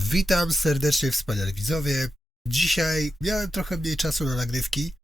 Witam serdecznie wspaniali widzowie. Dzisiaj miałem trochę mniej czasu na nagrywki.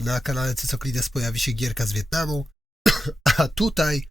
Na kanale Cycoklides pojawi się gierka z Wietnamu, a tutaj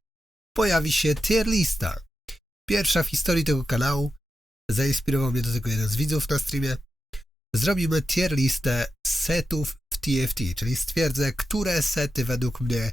pojawi się tier lista. Pierwsza w historii tego kanału. Zainspirował mnie do tego jeden z widzów na streamie. Zrobimy tier listę setów w TFT, czyli stwierdzę, które sety według mnie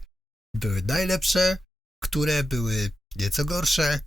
były najlepsze, które były nieco gorsze.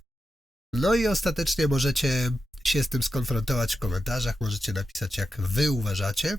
No i ostatecznie możecie się z tym skonfrontować w komentarzach, możecie napisać jak wy uważacie.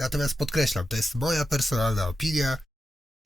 Natomiast podkreślam, to jest moja personalna opinia,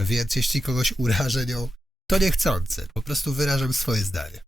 więc jeśli kogoś urażę nią, to niechcący, po prostu wyrażam swoje zdanie.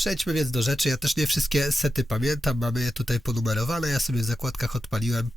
Przejdźmy więc do rzeczy, ja też nie wszystkie sety pamiętam, mamy je tutaj ponumerowane, ja sobie w zakładkach odpaliłem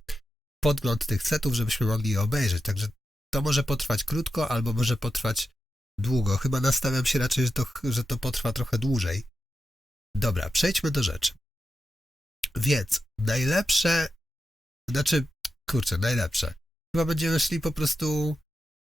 podgląd tych setów, żebyśmy mogli je obejrzeć, także to może potrwać krótko, albo może potrwać długo. Chyba nastawiam się raczej, że to, że to potrwa trochę dłużej. Dobra, przejdźmy do rzeczy. Więc najlepsze, znaczy, kurczę, najlepsze. Chyba będziemy szli po prostu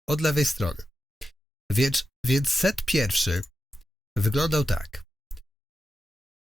od lewej strony. Więc, więc set pierwszy wyglądał tak.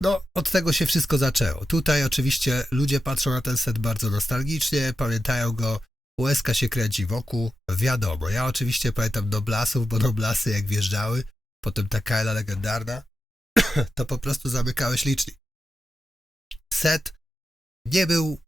No, od tego się wszystko zaczęło. Tutaj oczywiście ludzie patrzą na ten set bardzo nostalgicznie, pamiętają go, łezka się kręci wokół, wiadomo. Ja oczywiście pamiętam Noblasów, bo Noblasy jak wjeżdżały, potem ta Kaela legendarna, to po prostu zamykałeś licznik. Set nie był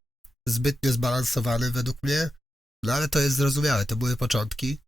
zbytnio zbalansowany według mnie, no ale to jest zrozumiałe, to były początki.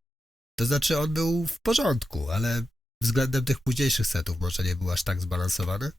To znaczy on był w porządku, ale względem tych późniejszych setów może nie był aż tak zbalansowany.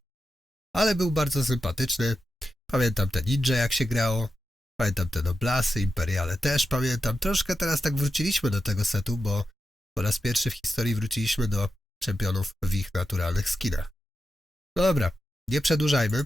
Ale był bardzo sympatyczny. Pamiętam te ninja jak się grało. Pamiętam te Noblasy, Imperiale też pamiętam. Troszkę teraz tak wróciliśmy do tego setu, bo po raz pierwszy w historii wróciliśmy do czempionów w ich naturalnych skinach. Dobra, nie przedłużajmy.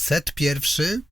Set pierwszy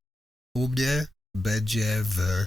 u mnie będzie w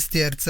STRC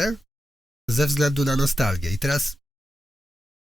ze względu na nostalgię. I teraz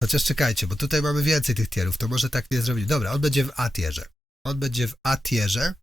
chociaż czekajcie, bo tutaj mamy więcej tych tierów, to może tak nie zrobić. Dobra, on będzie w A tierze. On będzie w A tierze.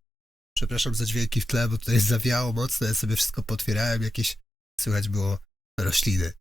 Przepraszam za dźwięki w tle, bo tutaj zawiało mocno, ja sobie wszystko potwierałem, jakieś słychać było rośliny.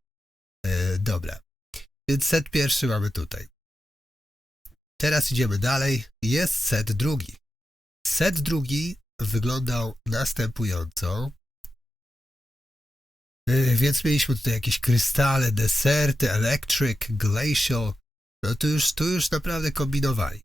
Yy, dobra. Więc set pierwszy mamy tutaj. Teraz idziemy dalej. Jest set drugi. Set drugi wyglądał następująco. Yy, Więc mieliśmy tutaj jakieś krystale, deserty, electric, glacial. No tu już, tu już naprawdę kombinowali.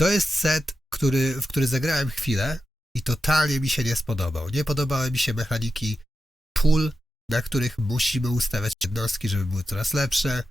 To jest set, który, w który zagrałem chwilę i totalnie mi się nie spodobał. Nie podobały mi się mechaniki pól, na których musimy ustawiać jednostki, żeby były coraz lepsze.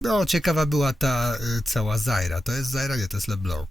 No, ciekawa była ta y, cała Zaira. To jest Zaira, nie, to jest LeBlanc.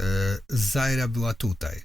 Y, Zaira była tutaj.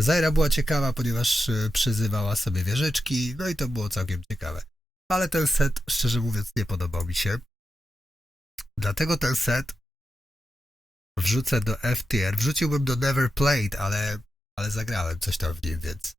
Zaira była ciekawa, ponieważ y, przyzywała sobie wieżyczki, no i to było całkiem ciekawe. Ale ten set, szczerze mówiąc, nie podobał mi się. Dlatego ten set wrzucę do FTR. Wrzuciłbym do Never Played, ale, ale zagrałem coś tam w nim, więc...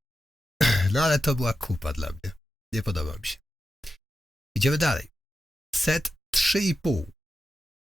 No ale to była kupa dla mnie. Nie podoba mi się. Idziemy dalej. Set 3,5.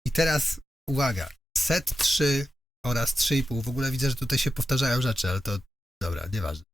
I teraz uwaga. Set 3 oraz 3,5. W ogóle widzę, że tutaj się powtarzają rzeczy, ale to dobra, nieważne.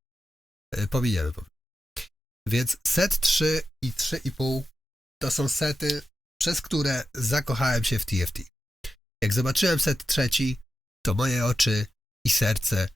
Yy, Pominiemy. po. Więc set 3 i 3,5 to są sety, przez które zakochałem się w TFT. Jak zobaczyłem set trzeci, to moje oczy i serce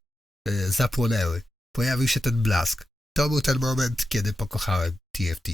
yy, zapłonęły. Pojawił się ten blask. To był ten moment, kiedy pokochałem TFT.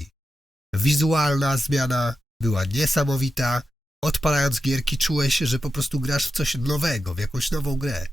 Wizualna zmiana była niesamowita. Odpalając gierki czułeś, że po prostu grasz w coś nowego, w jakąś nową grę,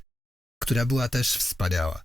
która była też wspaniała.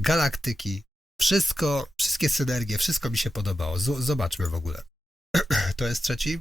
Galaktyki, wszystko, wszystkie synergie, wszystko mi się podobało. Z zobaczmy w ogóle. to jest trzeci?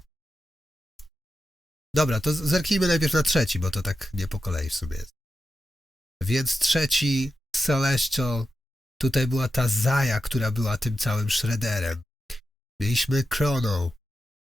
Dobra, to zerknijmy najpierw na trzeci, bo to tak nie po kolei w sumie jest. Więc trzeci, Celestial, tutaj była ta Zaja, która była tym całym Shredderem. Mieliśmy Chrono,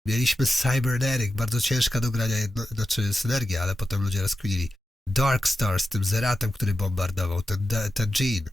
mieliśmy Cybernetic, bardzo ciężka do grania, jedno, znaczy synergia, ale potem ludzie rozkminili. Darkstar z tym Zeratem, który bombardował, ten, ten Jean.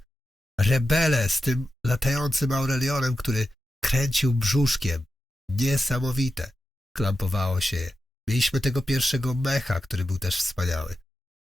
Rebele z tym latającym Aurelionem, który kręcił brzuszkiem. Niesamowite. Klampowało się je. Mieliśmy tego pierwszego mecha, który był też wspaniały,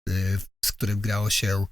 y, z którym grało się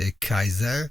y, Kaiser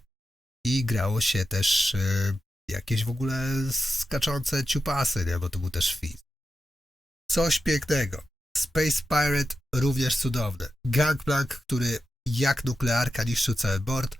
i grało się też y, jakieś w ogóle skaczące ciupasy, nie? bo to był też Fizz. Coś pięknego. Space Pirate również cudowne. Gangplank, który jak nuklearka niszczył cały board.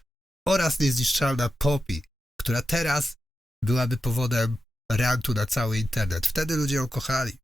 oraz niezniszczalna Poppy, która teraz byłaby powodem rantu na cały internet. Wtedy ludzie ją kochali.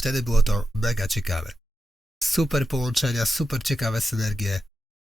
Wtedy było to mega ciekawe. Super połączenia, super ciekawe synergie.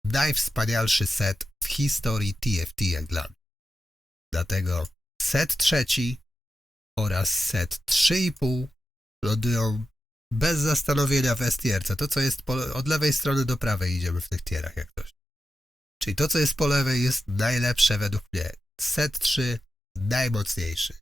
Najwspanialszy set w historii TFT jak dla mnie. Dlatego set trzeci oraz set 3,5 lądują bez zastanowienia w S-tierce. To, co jest po, od lewej strony do prawej idziemy w tych tierach, jak ktoś. Czyli to, co jest po lewej, jest najlepsze według mnie. Set 3 najmocniejszy.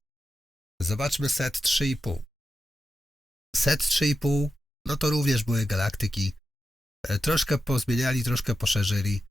Zobaczmy set 3,5. Set 3,5, no to również były galaktyki. E, Troszkę pozmieniali, troszkę poszerzyli.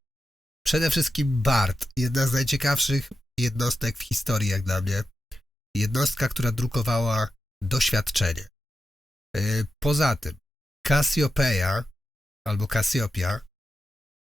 Przede wszystkim BART, jedna z najciekawszych jednostek w historii, jak dla mnie. Jednostka, która drukowała doświadczenie. E, Poza tym, Cassiopeia, albo Cassiopeia,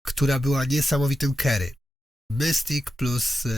która była niesamowitym carry. Mystic plus e,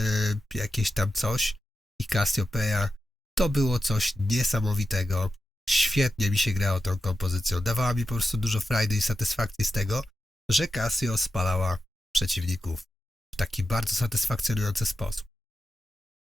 jakieś tam coś i Cassiopeia to było coś niesamowitego. Świetnie mi się grało tą kompozycją. Dawała mi po prostu dużo frajdy i satysfakcji z tego, że Casio spalała przeciwników w taki bardzo satysfakcjonujący sposób.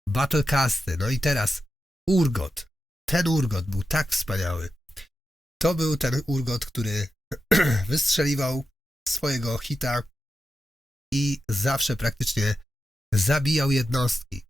Battlecasty, no i teraz Urgot. Ten Urgot był tak wspaniały. To był ten Urgot, który wystrzeliwał swojego hita i zawsze praktycznie zabijał jednostki.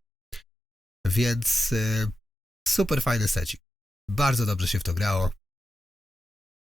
Więc y, super fajny secik. Bardzo dobrze się w to grało.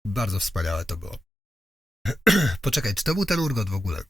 Bardzo wspaniałe to było. Poczekaj, czy to był ten urgot w ogóle?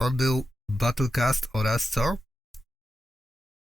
On był Battlecast oraz co?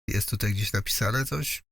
Jest tutaj gdzieś napisane coś?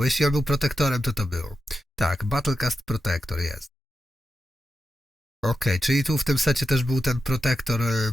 Bo jeśli on był protektorem, to to było. Tak, Battlecast Protector jest. Okej, czyli tu w tym secie też był ten protektor, y,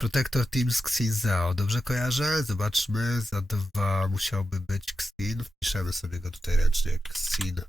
protektor Team Zao. Dobrze kojarzę? Zobaczmy, za dwa musiałby być Xin. Wpiszemy sobie go tutaj ręcznie, Xin.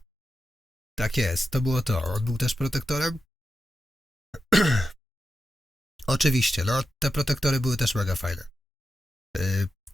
Tak jest, to było to. On był też protektorem? Oczywiście, no te protektory były też mega fajne.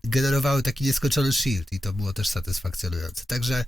Generowały taki nieskończony shield i to było też satysfakcjonujące. Także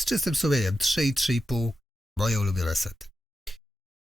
z czystym sumieniem 3 i 3,5 moje ulubione sety.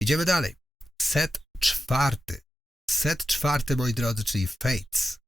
Idziemy dalej. Set czwarty. Set czwarty, moi drodzy, czyli Fates.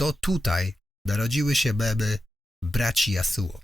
To tutaj narodziły się memy braci Yasuo.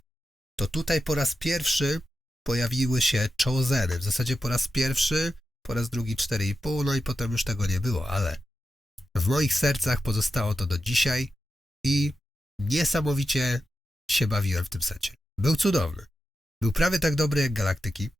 To tutaj po raz pierwszy pojawiły się Chozeny. W zasadzie po raz pierwszy, po raz drugi 4,5, no i potem już tego nie było, ale w moich sercach pozostało to do dzisiaj i niesamowicie się bawiłem w tym secie. Był cudowny. Był prawie tak dobry jak Galaktyki.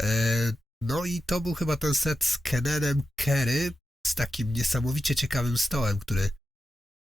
Eee, no i to był chyba ten set z Kenenem Kerry z takim niesamowicie ciekawym stołem, który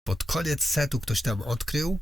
pod koniec setu ktoś tam odkrył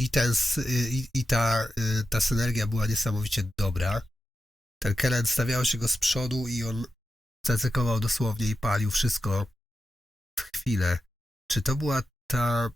i, ten, s- i, i ta, y, ta synergia była niesamowicie dobra. Ten Kenen stawiał się go z przodu i on zacykował dosłownie i palił wszystko w chwilę. Czy to była ta...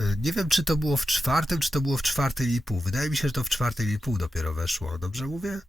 y, Nie wiem, czy to było w czwartym, czy to było w czwartym i pół. Wydaje mi się, że to w czwartym i pół dopiero weszło. Dobrze mówię?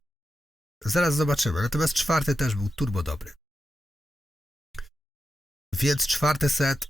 Zaraz zobaczymy. Natomiast czwarty też był turbo dobry. Więc czwarty set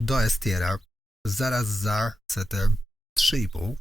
do Estiera, zaraz za setem 3,5.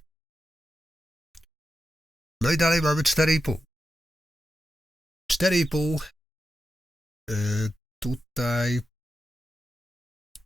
No i dalej mamy 4,5. 4,5. Yy, tutaj.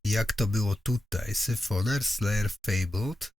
Jak to było tutaj? Syphoner, Slayer, Fabled.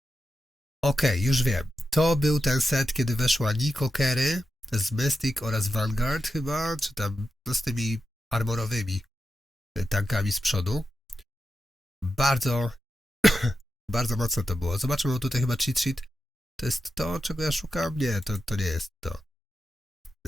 Okej, już wiem. To był ten set, kiedy weszła Nico Kerry z Mystic oraz Vanguard chyba, czy tam no z tymi armorowymi tankami z przodu. Bardzo, bardzo mocno to było. Zobaczmy, bo tutaj chyba cheat sheet. To jest to, czego ja szukam? Nie, to, to nie jest to.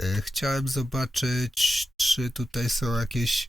Y, Chciałem zobaczyć, czy tutaj są jakieś...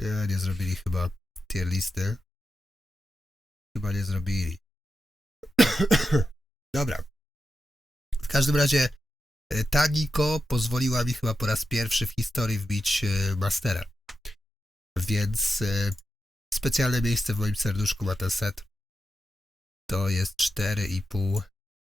Nie, nie zrobili chyba tier listy. Chyba nie zrobili. Dobra. W każdym razie y, ta Niko pozwoliła mi chyba po raz pierwszy w historii wbić y, Mastera. Więc y, specjalne miejsce w moim serduszku ma ten set. To jest 4,5.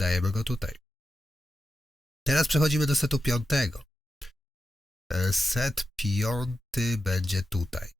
Dajemy go tutaj. Teraz przechodzimy do setu piątego. E, Set piąty będzie tutaj.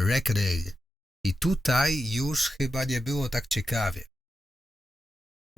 Reckoning. I tutaj już chyba nie było tak ciekawie.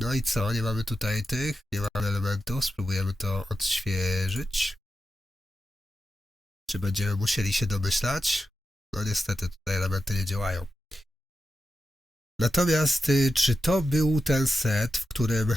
No i co? Nie mamy tutaj tych, nie mamy elementów. Spróbujemy to odświeżyć. Czy będziemy musieli się domyślać? no niestety tutaj elementy nie działają. Natomiast y, czy to był ten set, w którym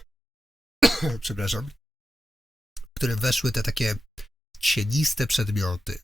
przepraszam, w którym weszły te takie cieniste przedmioty?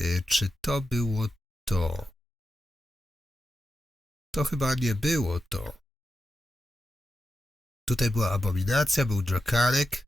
Y, Czy to było to? To chyba nie było to. Tutaj była abominacja, był drakanek.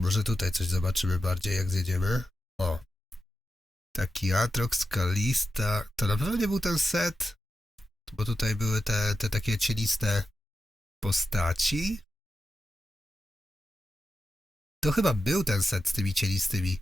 Może tutaj coś zobaczymy bardziej, jak zjedziemy. O. Taki Atrox, Kalista. To na pewno nie był ten set, bo tutaj były te, te takie cieniste postaci. To chyba był ten set z tymi cienistymi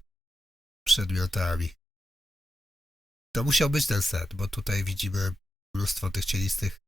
przedmiotami. To musiał być ten set, bo tutaj widzimy mnóstwo tych cienistych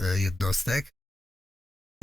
e, jednostek.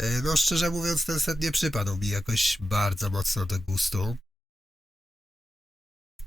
E, No, szczerze mówiąc, ten set nie przypadł mi jakoś bardzo mocno do gustu.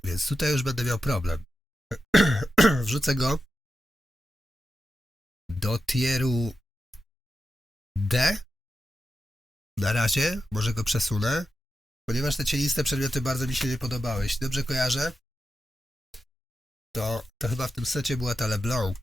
Więc tutaj już będę miał problem. Wrzucę go do tieru D. Na razie, może go przesunę, ponieważ te cieniste przedmioty bardzo mi się nie podobały. Jeśli dobrze kojarzę, to, to chyba w tym secie była ta LeBlanc.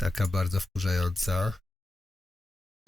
Taka bardzo wkurzająca.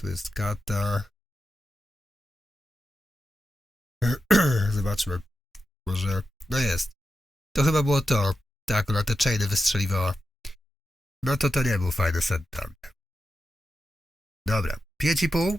Tu jest kata. Zobaczmy. Może. No jest. To chyba było to. Tak, ona te chainy wystrzeliwała. No to to nie był fajny set dla mnie. Dobra. 5,5.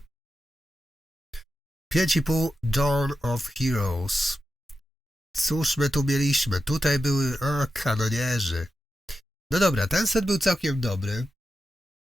5,5 Dawn of Heroes. Cóż my tu mieliśmy? Tutaj były. O, kanonierzy. No dobra, ten set był całkiem dobry.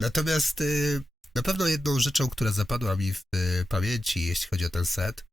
Natomiast y, na pewno jedną rzeczą, która zapadła mi w y, pamięci, jeśli chodzi o ten set,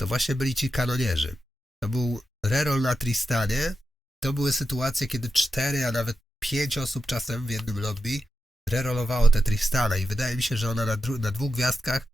to właśnie byli ci kanonierzy. To był reroll na Tristanie. To były sytuacje, kiedy cztery, a nawet pięć osób czasem w jednym lobby rerollowało te Tristana i wydaje mi się, że ona na, na dwóch gwiazdkach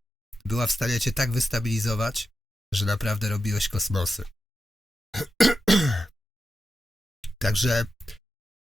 była w stanie cię tak wystabilizować, że naprawdę robiłeś kosmosy. Także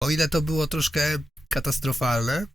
o ile to było troszkę katastrofalne,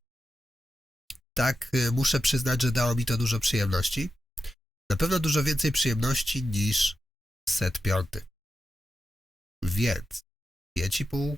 tak y, muszę przyznać, że dało mi to dużo przyjemności. Na pewno dużo więcej przyjemności niż set piąty. Więc 5,5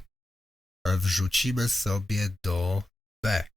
wrzucimy sobie do B.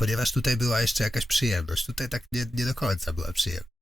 Ponieważ tutaj była jeszcze jakaś przyjemność. Tutaj tak nie, nie do końca była przyjemność.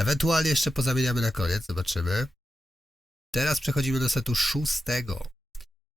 Ewentualnie jeszcze pozamieniamy na koniec, zobaczymy. Teraz przechodzimy do setu szóstego.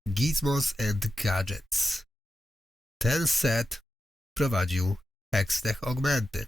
Gizmos and Gadgets. Ten set wprowadził Hextech Augmenty.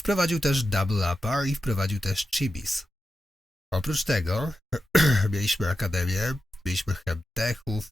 Wprowadził też Double Upa i wprowadził też Chibis. Oprócz tego mieliśmy Akademię, mieliśmy Hemtechów,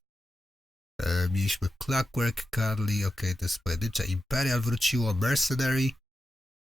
e, mieliśmy Clockwork Cuddly, ok, to jest pojedyncze, Imperial wróciło, Mercenary,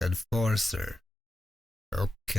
Enforcer. Ok.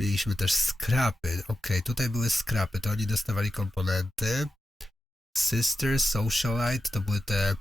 Mieliśmy też skrapy. Ok, tutaj były skrapy, to oni dostawali komponenty. Sister, Socialite, to były te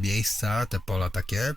miejsca, te pola takie.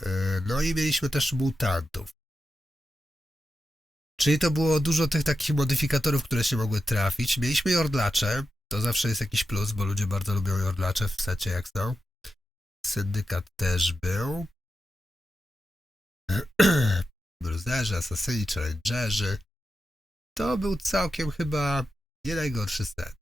Yy, No i mieliśmy też mutantów. Czyli to było dużo tych takich modyfikatorów, które się mogły trafić. Mieliśmy jordlacze, to zawsze jest jakiś plus, bo ludzie bardzo lubią jordlacze w secie, jak są. Syndykat też był. Bruzerzy, asasyni, challengerzy. To był całkiem chyba nie najgorszy set.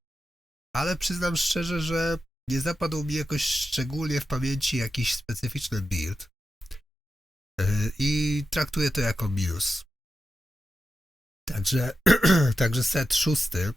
Ale przyznam szczerze, że nie zapadł mi jakoś szczególnie w pamięci jakiś specyficzny build. Yy, I traktuję to jako minus. Także, także set szósty.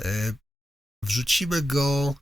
Yy, Wrzucimy go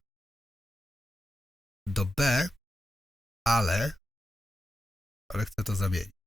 do B, ale ale chcę to zamienić.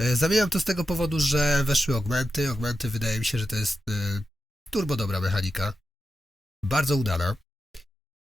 Yy, Zamieniam to z tego powodu, że weszły augmenty. Augmenty wydaje mi się, że to jest yy, turbo dobra mechanika. Bardzo udana.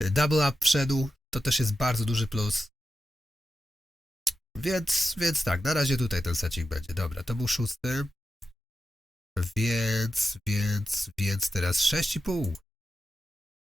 Double up wszedł, to też jest bardzo duży plus. Więc, więc tak, na razie tutaj ten secik będzie. Dobra, to był szósty. Więc, więc, więc teraz 6,5.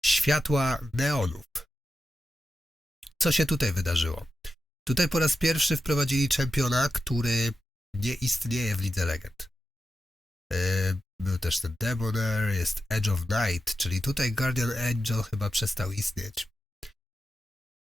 Światła neonów. Co się tutaj wydarzyło? Tutaj po raz pierwszy wprowadzili czempiona, który nie istnieje w Lidze Legend. Yy, Był też ten Demoner, jest Edge of Night, czyli tutaj Guardian Angel chyba przestał istnieć.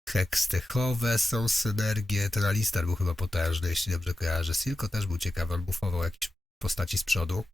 Hextechowe są synergie, ten Alistar był chyba potężny, jeśli dobrze kojarzę. Silko też był ciekawy, on buffował jakieś postaci z przodu.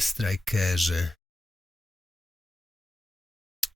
strikerzy.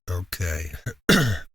Okej.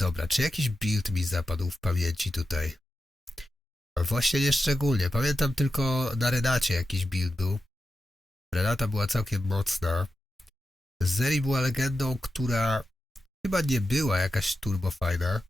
Dobra, czy jakiś build mi zapadł w pamięci tutaj? Właśnie nie szczególnie. Pamiętam tylko na Renacie jakiś build. Renata była całkiem mocna. Zeri była legendą, która chyba nie była jakaś turbo fajna.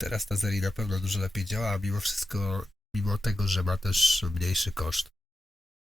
Teraz ta Zeri na pewno dużo lepiej działa, a mimo wszystko, mimo tego, że ma też mniejszy koszt.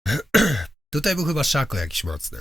Tutaj był chyba Szako jakiś mocny.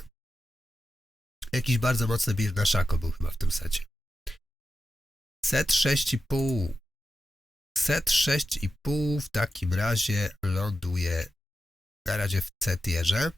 Jakiś bardzo mocny build na Szako był chyba w tym secie. Set 6,5. Set 6,5 w takim razie ląduje na razie w C tierze.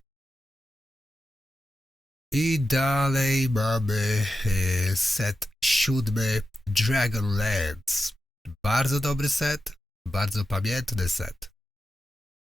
I dalej mamy y, set siódmy Dragonlance. Bardzo dobry set, bardzo pamiętny set.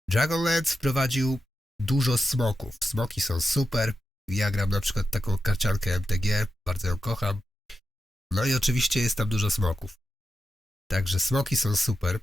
Dragonlance wprowadził dużo smoków. Smoki są super. Ja gram na przykład taką karciankę MTG, bardzo ją kocham. No i oczywiście jest tam dużo smoków. Także smoki są super.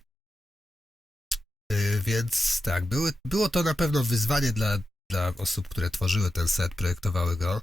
Yy, więc tak, były, było to na pewno wyzwanie dla, dla osób, które tworzyły ten set, projektowały go,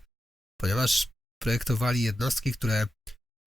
ponieważ projektowali jednostki, które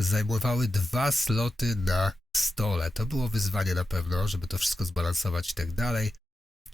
zajmowały dwa sloty na stole. To było wyzwanie na pewno, żeby to wszystko zbalansować i tak dalej.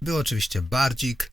Był oczywiście bardzik.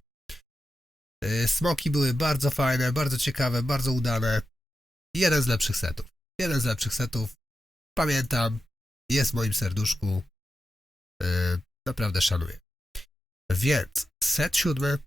Yy, Smoki były bardzo fajne, bardzo ciekawe, bardzo udane. Jeden z lepszych setów. Jeden z lepszych setów. Pamiętam, jest w moim serduszku. Yy, naprawdę szanuję. Więc set siódmy.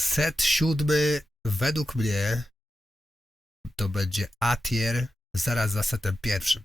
Set siódmy według mnie to będzie Atier zaraz za setem pierwszym.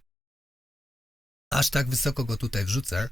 Aż tak wysoko go tutaj wrzucę.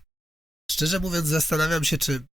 Szczerze mówiąc, zastanawiam się, czy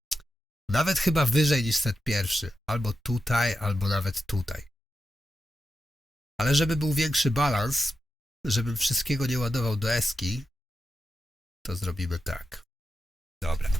nawet chyba wyżej niż set pierwszy. Albo tutaj, albo nawet tutaj. Ale żeby był większy balans, żebym wszystkiego nie ładował do eski, to zrobimy tak. Dobra.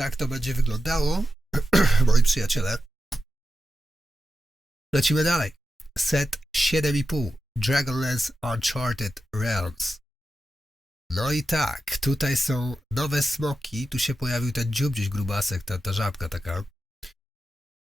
Tak to będzie wyglądało, moi przyjaciele. Lecimy dalej. Set 7,5. Dragonlance Uncharted Realms. No i tak, tutaj są nowe smoki. Tu się pojawił ten dziób gdzieś grubasek, ta, ta żabka taka.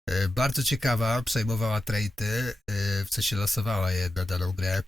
E, Bardzo ciekawa, przejmowała trejty, e, w sensie losowała je na daną grę.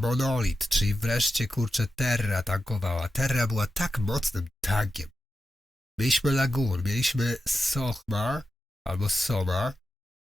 Monolith, czyli wreszcie kurczę Terra tankowała. Terra była tak mocnym tankiem. Mieliśmy Lagoon, mieliśmy Sochma albo Soma.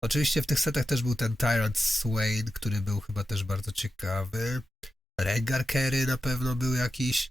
Oczywiście w tych setach też był ten Tyrant Swain, który był chyba też bardzo ciekawy. Rengar Kerry na pewno był jakiś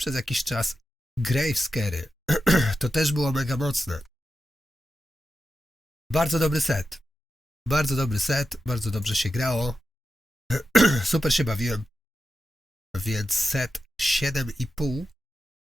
przez jakiś czas. Graves Kerry to też było mega mocne. Bardzo dobry set. Bardzo dobry set, bardzo dobrze się grało. Super się bawiłem. Więc set 7,5.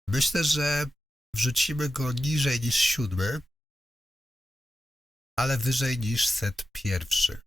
Myślę, że wrzucimy go niżej niż siódmy, ale wyżej niż set pierwszy.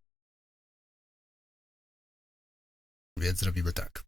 Więc zrobimy tak.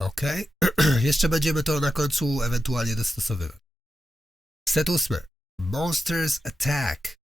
Ok. Jeszcze będziemy to na końcu ewentualnie dostosowywać. Set ósmy. Monsters Attack.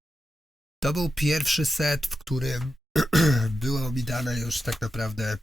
To był pierwszy set, w którym było mi dane już tak naprawdę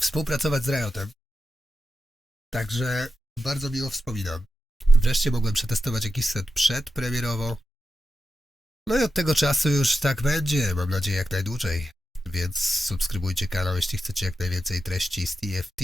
współpracować z Riotem. Także bardzo miło wspominam. Wreszcie mogłem przetestować jakiś set przedpremierowo. No i od tego czasu już tak będzie, mam nadzieję jak najdłużej. Więc subskrybujcie kanał, jeśli chcecie jak najwięcej treści z TFT.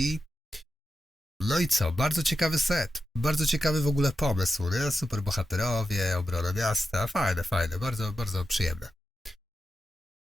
No i co? Bardzo ciekawy set. Bardzo ciekawy w ogóle pomysł, nie? Super bohaterowie, obrona miasta. Fajne, fajne. Bardzo, bardzo przyjemne.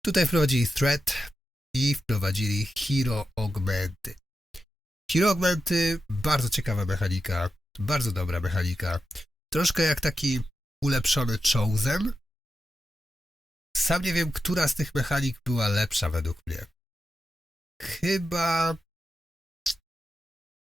Tutaj wprowadzili threat i wprowadzili hero augmenty. Hero augmenty, bardzo ciekawa mechanika. Bardzo dobra mechanika. Troszkę jak taki ulepszony Chosen. Sam nie wiem, która z tych mechanik była lepsza według mnie. Chyba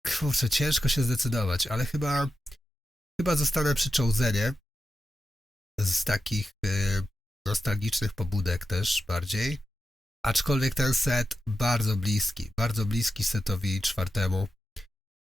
Kurczę, ciężko się zdecydować, ale chyba chyba zostanę przy Chosenie z takich y, nostalgicznych pobudek też bardziej. Aczkolwiek ten set bardzo bliski, bardzo bliski setowi czwartemu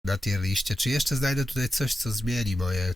na tier liście. Czy jeszcze znajdę tutaj coś, co zmieni moje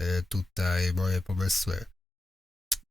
y, tutaj moje pomysły?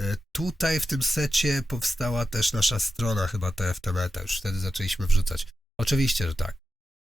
Y, tutaj w tym secie powstała też nasza strona chyba TFT Meta. Już wtedy zaczęliśmy wrzucać. Oczywiście, że tak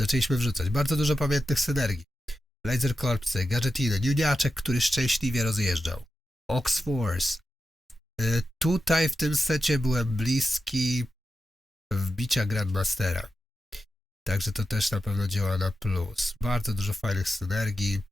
zaczęliśmy wrzucać. Bardzo dużo pamiętnych synergii. Laser Corpsy, Gadgetiny, Niuniaczek, który szczęśliwie rozjeżdżał. Ox Force. Y, Tutaj w tym secie byłem bliski wbicia Grandmastera. Także to też na pewno działa na plus. Bardzo dużo fajnych synergii.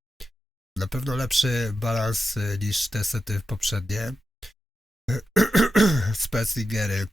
Na pewno lepszy balans y, niż te sety poprzednie. Specligery.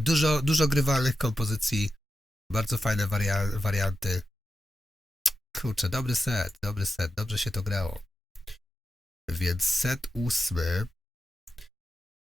Dużo, dużo grywalnych kompozycji. Bardzo fajne waria- warianty. Kurczę, dobry set, dobry set, dobrze się to grało. Więc set ósmy.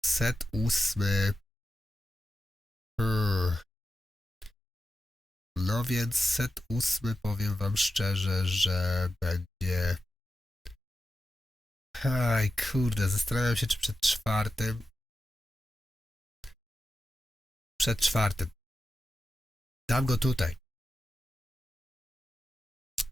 Set ósmy. Hmm. No więc set ósmy powiem wam szczerze, że będzie... Aj, kurde, zastanawiam się, czy przed czwartym. Przed czwartym. Dam go tutaj.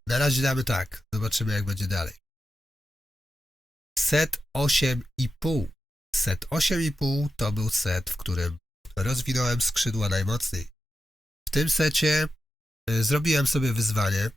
Na razie damy tak. Zobaczymy, jak będzie dalej. Set 8,5. Set 8,5 to był set, w którym rozwinąłem skrzydła najmocniej. W tym secie y, zrobiłem sobie wyzwanie,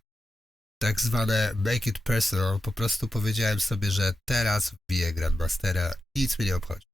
tak zwane make it personal. Po prostu powiedziałem sobie, że teraz wbiję Grandmastera i nic mnie nie obchodzi.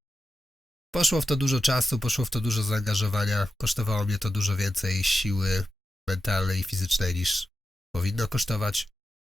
Poszło w to dużo czasu, poszło w to dużo zaangażowania, kosztowało mnie to dużo więcej siły mentalnej i fizycznej niż powinno kosztować,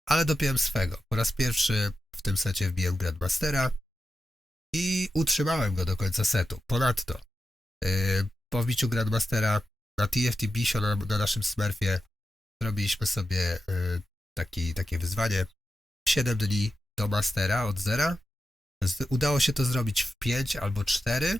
ale dopiąłem swego. Po raz pierwszy w tym secie wbiłem Grandmastera i utrzymałem go do końca setu. Ponadto yy, po wbiciu Grandmastera na TFT Bisho na, na naszym Smurfie zrobiliśmy sobie yy, taki, takie wyzwanie 7 dni do Mastera od zera. Udało się to zrobić w 5 albo 4,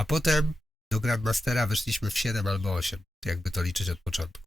a potem do Grandmastera weszliśmy w 7 albo 8, jakby to liczyć od początku.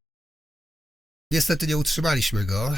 Niestety nie utrzymaliśmy go,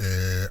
yy,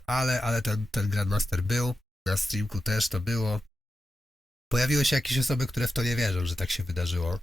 ale, ale ten, ten Grandmaster był. Na streamku też to było. Pojawiły się jakieś osoby, które w to nie wierzą, że tak się wydarzyło.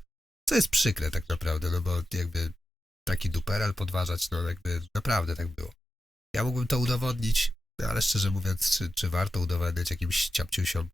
Co jest przykre tak naprawdę, no bo jakby taki duperel podważać, no jakby naprawdę tak było. Ja mógłbym to udowodnić, no ale szczerze mówiąc, czy, czy warto udowodnić jakimś ciapciusiom?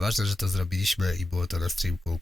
Ważne, że to zrobiliśmy i było to na streamku.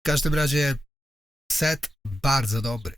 W każdym razie set bardzo dobry.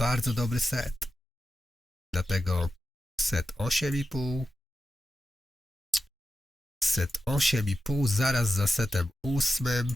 Bardzo dobry set. Dlatego set 8,5. Set 8,5 zaraz za setem 8.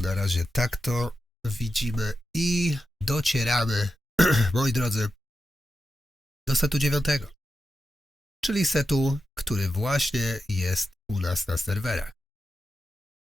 Na razie tak to widzimy i docieramy, moi drodzy, do setu 9. Czyli setu, który właśnie jest u nas na serwerach.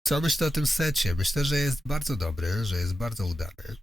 Co myślę o tym secie? Myślę, że jest bardzo dobry, że jest bardzo udany.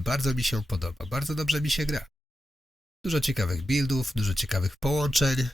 Bardzo mi się podoba, bardzo dobrze mi się gra. Dużo ciekawych buildów, dużo ciekawych połączeń,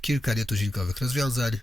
kilka nietuzinkowych rozwiązań.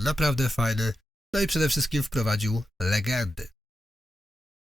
Naprawdę fajny. No i przede wszystkim wprowadził legendy.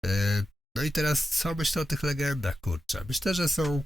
Yy, no i teraz co myślę o tych legendach, kurczę? Myślę, że są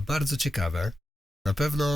bardzo ciekawe. Na pewno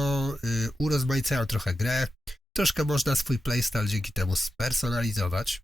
yy, urozmaicają trochę grę. Troszkę można swój playstyle dzięki temu spersonalizować.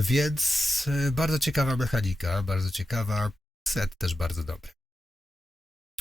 Więc yy, bardzo ciekawa mechanika, bardzo ciekawa. Set też bardzo dobry.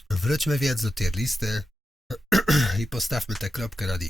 Wróćmy więc do tier listy i postawmy tę kropkę na D.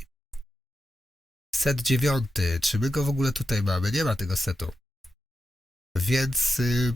Set dziewiąty. Czy my go w ogóle tutaj mamy? Nie ma tego setu. Więc y,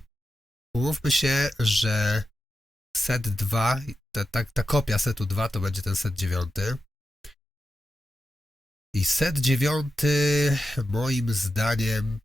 umówmy się, że set 2, ta, ta, ta kopia setu 2 to będzie ten set dziewiąty. I set dziewiąty moim zdaniem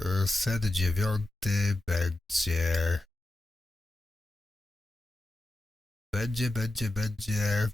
y, set dziewiąty będzie będzie, będzie, będzie.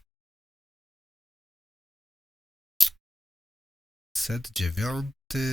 Set dziewiąty.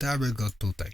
Damy go tutaj.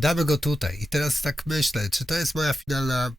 Damy go tutaj. I teraz tak myślę, czy to jest moja finalna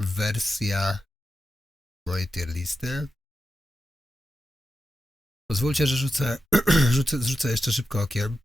wersja mojej tier listy? Pozwólcie, że rzucę rzucę, rzucę jeszcze szybko okiem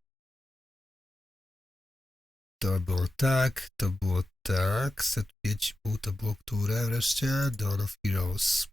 to było tak, to było tak, set 5,5 to było które wreszcie? Dawn of Heroes.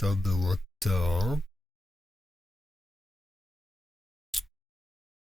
To było to.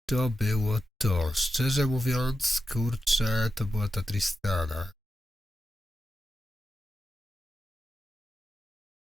To było to. Szczerze mówiąc, kurczę, to była ta Tristana.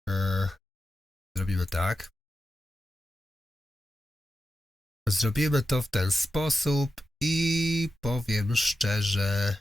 E, zrobimy tak. Zrobimy to w ten sposób i powiem szczerze,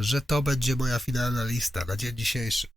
że to będzie moja finalna lista na dzień dzisiejszy.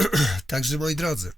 Także moi drodzy,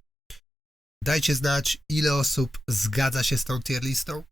dajcie znać, ile osób zgadza się z tą tier listą.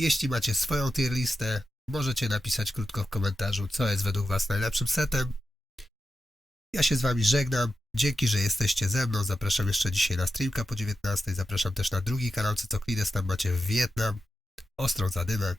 Jeśli macie swoją tier listę, możecie napisać krótko w komentarzu, co jest według Was najlepszym setem. Ja się z Wami żegnam. Dzięki, że jesteście ze mną. Zapraszam jeszcze dzisiaj na streamka po 19. Zapraszam też na drugi kanał Cycoklides. Tam macie Wietnam, ostrą zadymę.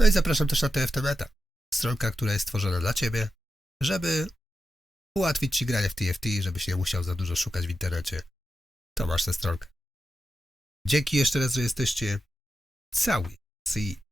No i zapraszam też na TFT Meta. Stronka, która jest stworzona dla Ciebie, żeby ułatwić Ci granie w TFT, żebyś nie musiał za dużo szukać w internecie. To masz tę stronkę. Dzięki jeszcze raz, że jesteście cały. See